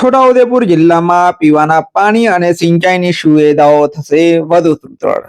છોટાઉદેપુર જિલ્લામાં પીવાના પાણી અને સિંચાઈની સુવિધાઓ થશે વધુ સુદૃઢ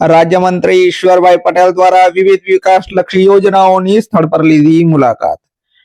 રાજ્યમંત્રી ઈશ્વરભાઈ પટેલ દ્વારા વિવિધ વિકાસલક્ષી યોજનાઓની સ્થળ પર લીધી મુલાકાત.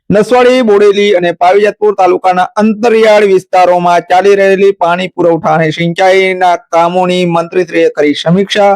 નસવાડી, બોડેલી અને પાવીજતપુર તાલુકાના અંતરિયાળ વિસ્તારોમાં ચાલી રહેલી પાણી પુરવઠા અને સિંચાઈના કામોની મંત્રીશ્રીએ કરી સમીક્ષા.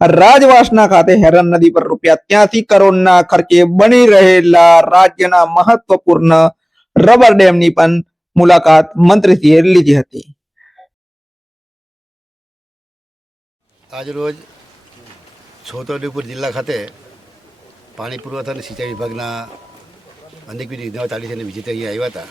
રાજવાસના ખાતે હેરન નદી પર રૂપિયા ત્યાંથી કરોડના ખર્ચે બની રહેલા રાજ્યના મહત્વપૂર્ણ રબર ડેમની પણ મુલાકાત મંત્રીશ્રીએ લીધી હતી. આજરોજ છોતરડીપુર જિલ્લા ખાતે પાણી પુરવઠા અને સિંચાઈ વિભાગના અનેકવિધ યોજનાઓ ચાલી છે અને વિજેતા અહીંયા આવ્યા હતા.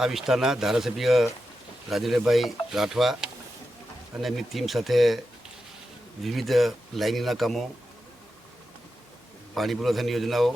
આ વિસ્તારના ધારાસભ્ય રાજેન્દ્રભાઈ રાઠવા અને એમની ટીમ સાથે વિવિધ લાઇનીના કામો, પાણી પુરવઠાની યોજનાઓ,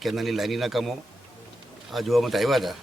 કેનાલની લાઇનીના કામો આ જોવા માટે આવ્યા હતા.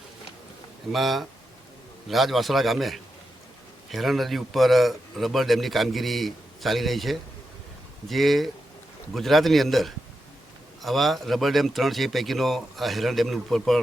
એમાં રાજવાસરા ગામે હેરણ નદી ઉપર રબર ડેમની કામગીરી ચાલી રહી છે, જે ગુજરાતની અંદર આવા રબર ડેમ ત્રણ છે પૈકીનો આ હેરણ ડેમની ઉપર પર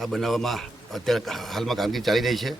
આ બનાવવામાં અત્યારે હાલમાં કામગીરી ચાલી રહી છે.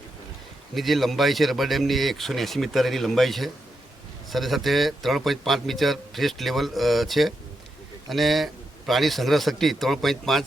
એની જે લંબાઈ છે રબર ડેમની એકસો ને એંસી મીટર એની લંબાઈ છે. સાથે સાથે ત્રણ પોઈન્ટ પાંચ મીટર ફ્રેસ્ટ લેવલ છે અને પ્રાણી સંગ્રહ શક્તિ ત્રણ પોઈન્ટ પાંચ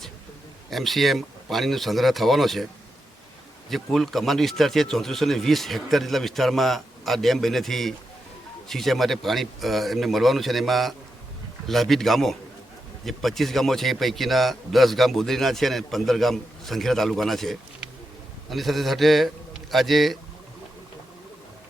એમસીએમ પાણીનો સંગ્રહ થવાનો છે. જે કુલ કમાન વિસ્તાર છે, ચોત્રીસો ને વીસ હેક્ટર જેટલા વિસ્તારમાં આ ડેમ બનેથી સિંચાઈ માટે પાણી એમને મળવાનું છે અને એમાં લાભિત ગામો, જે પચીસ ગામો છે, એ પૈકીના દસ ગામ બોદરીના છે અને પંદર ગામ સંખેડા તાલુકાના છે. અને સાથે સાથે આજે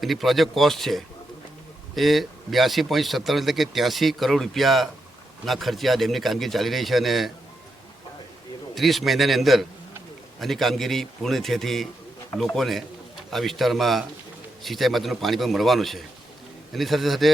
એની પ્રોજેક્ટ કોસ્ટ છે, એ બ્યાસી પોઈન્ટ સત્તાણું એટલે કે ત્યાંસી કરોડ રૂપિયાના ખર્ચે આ ડેમની કામગીરી ચાલી રહી છે અને ત્રીસ મહિનાની અંદર આની કામગીરી પૂર્ણ થયાથી લોકોને આ વિસ્તારમાં સિંચાઈ માટેનું પાણી પણ મળવાનું છે. એની સાથે સાથે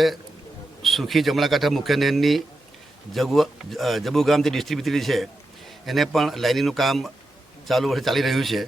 સુખી જમણાકાંઠા મુખ્ય નહેરની જગુ જબુ ગામ જે ડિસ્ટ્રીબ્યુટરી છે. એને પણ લાઇનીનું કામ ચાલુ વર્ષે ચાલી રહ્યું છે.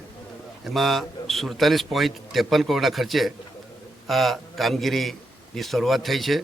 એમાં સુડતાલીસ પોઈન્ટ ત્રેપન કરોડના ખર્ચે આ કામગીરીની શરૂઆત થઈ છે.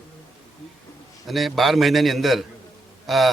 અને બાર મહિનાની અંદર આ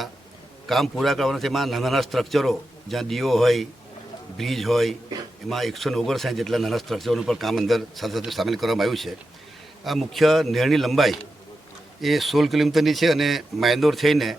કામ પૂરા કરવાના છે. એમાં નાના નાના સ્ટ્રક્ચરો જ્યાં ડીઓ હોય બ્રિજ હોય, એમાં એકસો ઓગણસાઠ જેટલા નાના સ્ટ્રક્ચરોનું પણ કામ અંદર સાથે સાથે સામેલ કરવામાં આવ્યું છે. આ મુખ્ય નહેરની લંબાઈ એ સોળ કિલોમીટરની છે અને માયનોર થઈને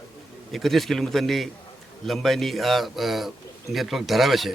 એકત્રીસ કિલોમીટરની લંબાઈની આ નેટવર્ક ધરાવે છે.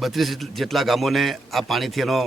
બત્રીસ જેટલા ગામોને આ પાણીથી એનો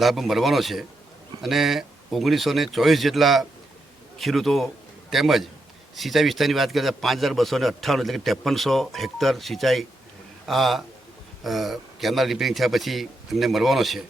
લાભ મળવાનો છે અને ઓગણીસો ને ચોવીસ જેટલા ખેડૂતો તેમજ સિંચાઈ વિસ્તારની વાત કરીએ તો પાંચ હજાર બસો ને અઠ્ઠાણું એટલે કે ત્રેપનસો હેક્ટર સિંચાઈ આ કેનાલ રિપેરિંગ થયા પછી એમને મળવાનો છે.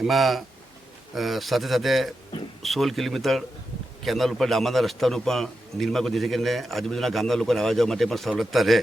એમાં સાથે સાથે સોળ કિલોમીટર કેનાલ ઉપર, ડામાના રસ્તાનું પણ નિર્માણ જેથી કરીને આજુબાજુના ગામના લોકોને આવવા જવા માટે પણ સવલતતા રહે.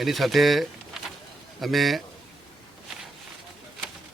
એની સાથે અમે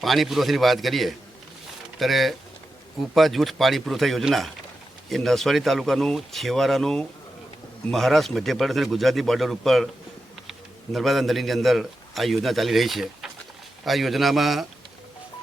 પાણી પુરવઠાની વાત કરીએ, ત્યારે કૂપા જૂથ પાણી પુરવઠા યોજના એ નસવાડી તાલુકાનું છેવાડાનું મહારાષ્ટ્ર, મધ્યપ્રદેશ અને ગુજરાતની બોર્ડર ઉપર નર્મદા નદીની અંદર આ યોજના ચાલી રહી છે. આ યોજનામાં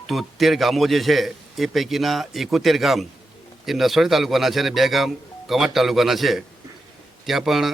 તોતેર ગામો જે છે, એ પૈકીના એકોતેર ગામ એ નસવાડી તાલુકાના છે અને બે ગામ કવાંટ તાલુકાના છે. ત્યાં પણ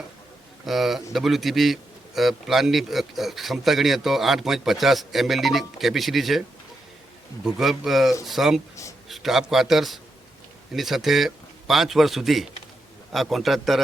ડબલ્યુટીપી પ્લાનની ક્ષમતા ગણીએ તો આઠ પોઈન્ટ પચાસ એમએલડીની કેપેસિટી છે. ભૂગર્ભ સંપ સ્ટાફ ક્વાર્ટર્સ એની સાથે પાંચ વર્ષ સુધી આ કોન્ટ્રાક્ટર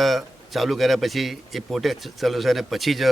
ચાલુ કર્યા પછી એ પોતે ચાલુ છે અને પછી જ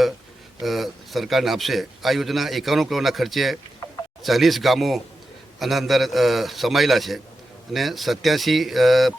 સરકારને આપશે. આ યોજના એકાણું કરોડના ખર્ચે ચાલીસ ગામો આના અંદર સમાયેલા છે અને સત્યાસી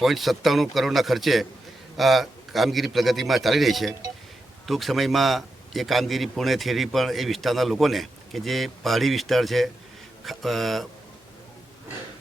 પોઈન્ટ સત્તાણું કરોડના ખર્ચે આ કામગીરી પ્રગતિમાં ચાલી રહી છે. ટૂંક સમયમાં એ કામગીરી પૂર્ણ થયેલી પણ એ વિસ્તારના લોકોને કે જે પહાડી વિસ્તાર છે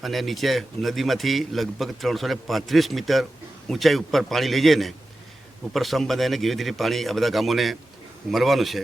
અને નીચે નદીમાંથી લગભગ ત્રણસો પાંત્રીસ મીટર ઊંચાઈ ઉપર પાણી લઈ જઈને ઉપર સમ બંધાઈને ધીરે ધીરે પાણી આ બધા ગામોને મળવાનું છે.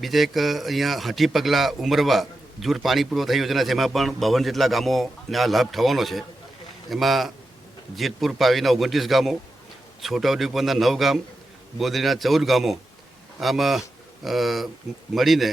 બીજા એક, અહીંયા હઠી પગલાં ઉમરવા જૂર પાણી પુરવઠા યોજના છે, એમાં પણ બાવન જેટલા ગામોને આ લાભ થવાનો છે. એમાં જેતપુર, પાવીના ઓગણત્રીસ ગામો છોટાઉદેપુરના નવ ગામ, બોદરીના ચૌદ ગામો, આમ મળીને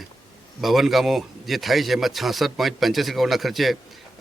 બાવન ગામો જે થાય છે, એમાં છાસઠ પોઈન્ટ પંચ્યાસી કરોડના ખર્ચે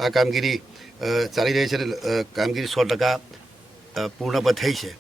આ કામગીરી ચાલી રહી છે અને કામગીરી સો ટકા પૂર્ણ પણ થઈ છે.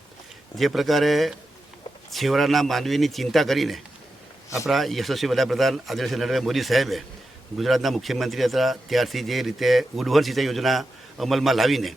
જે પ્રકારે છેવાડાના માનવીની ચિંતા કરીને આપણા યશસ્વી વડાપ્રધાન આદરણીય નરેન્દ્ર મોદી સાહેબે ગુજરાતના મુખ્યમંત્રી હતા, ત્યારથી જે રીતે ઉડવણ સિંચાઈ યોજના અમલમાં લાવીને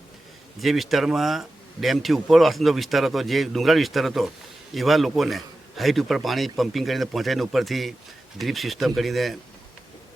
જે વિસ્તારમાં ડેમથી ઉપર ઉપરવાસનો વિસ્તાર હતો, જે ડુંગરાળ વિસ્તાર હતો, એવા લોકોને હાઇટ ઉપર પાણી પમ્પિંગ કરીને પહોંચાડીને ઉપરથી ડ્રીપ સિસ્ટમ કરીને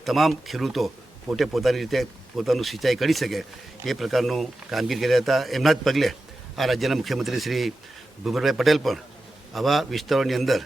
તમામ ખેડૂતો પોતે પોતાની રીતે પોતાનું સિંચાઈ કરી શકે એ પ્રકારનું કામગીરી કર્યા હતા. એમના જ પગલે આ રાજ્યના મુખ્યમંત્રી શ્રી ભૂપેન્દ્રભાઈ પટેલ પણ આવા વિસ્તારોની અંદર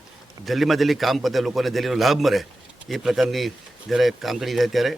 જલ્દીમાં જલ્દી કામ પતે, લોકોને દિલ્હીનો લાભ મળે, એ પ્રકારની જ્યારે કામ કરી રહે ત્યારે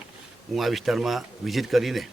હું આ વિસ્તારમાં વિઝિટ કરીને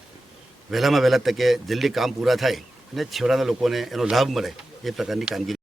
વહેલામાં વહેલા તકે જલ્દી કામ પૂરા થાય અને છેવાડાના લોકોને એનો લાભ મળે, એ પ્રકારની કામગીરી.